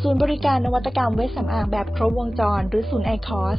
ศูนย์บริการนวัตกรรมเวชสำอางแบบครบวงจร หรือศูนย์ไอคอส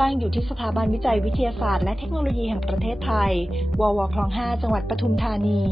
ตั้งอยู่ที่สถาบันวิจัยวิทยาศาสตร์และเทคโนโลยีแห่งประเทศไทย ววคลอง 5 จังหวัดปทุมธานี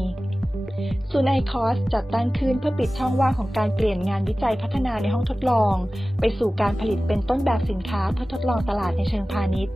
ศูนย์ไอคอสจัดตั้งขึ้นเพื่อปิดช่องว่างของการเปลี่ยนงานวิจัยพัฒนาในห้องทดลอง ไปสู่การผลิตเป็นต้นแบบสินค้าเพื่อทดลองตลาดในเชิงพาณิชย์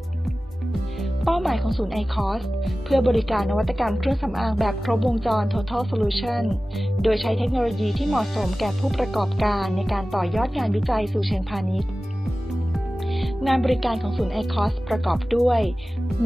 เป้าหมายของศูนย์ไอคอสเพื่อบริการนวัตกรรมเครื่องสำอางแบบครบวงจร Total Solution โดยใช้เทคโนโลยีที่เหมาะสมแก่ผู้ประกอบการในการต่อยอดงานวิจัยสู่เชิงพาณิชย์ งานบริการของศูนย์ไอคอสประกอบด้วย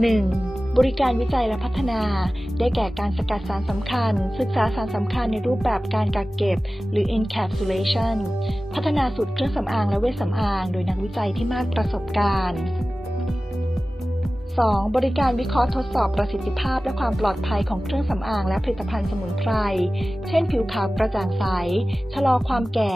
1. บริการวิจัยและพัฒนา ได้แก่การสกัดสารสำคัญ ศึกษาสารสำคัญในรูปแบบการกักเก็บ หรือ encapsulation พัฒนาสูตรเครื่องสำอางและเวชสำอาง โดยนักวิจัยที่มากประสบการณ์ 2. บริการวิเคราะห์ทดสอบประสิทธิภาพและความปลอดภัยของเครื่องสำอางและผลิตภัณฑ์สมุนไพร เช่นผิวขาวกระจ่างใส ชะลอความแก่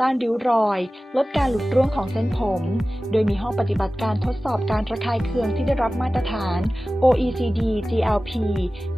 ต้านริ้วรอย ลดการหลุดร่วงของเส้นผม โดยมีห้องปฏิบัติการทดสอบการระคายเคืองที่ได้รับมาตรฐาน OECD GLP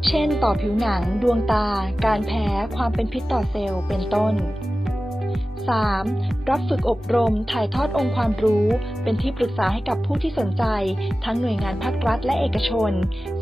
เช่น ต่อผิวหนัง ดวงตา การแพ้ ความเป็นพิษต่อเซลล์ เป็นต้น 3. รับฝึกอบรม ถ่ายทอดองค์ความรู้ เป็นที่ปรึกษาให้กับผู้ที่สนใจ ทั้งหน่วยงานภาครัฐและเอกชน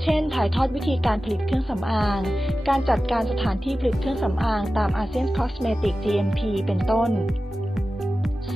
เช่น ถ่ายทอดวิธีการผลิตเครื่องสำอาง การจัดการสถานที่ผลิตเครื่องสำอางตามอาเซียน Cosmetic GMP เป็นต้น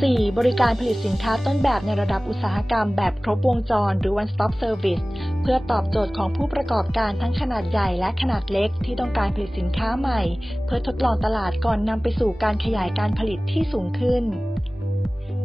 4. บริการผลิตสินค้าต้นแบบในระดับอุตสาหกรรมแบบครบวงจร หรือ one stop service เพื่อตอบโจทย์ของผู้ประกอบการทั้งขนาดใหญ่และขนาดเล็กที่ต้องการผลิตสินค้าใหม่ เพื่อทดลองตลาดก่อนนำไปสู่การขยายการผลิตที่สูงขึ้น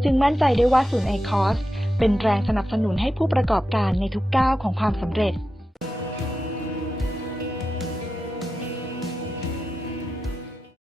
จึงมั่นใจได้ว่าศูนย์ไอคอสเป็นแรงสนับสนุนให้ผู้ประกอบการในทุกก้าวของความสำเร็จ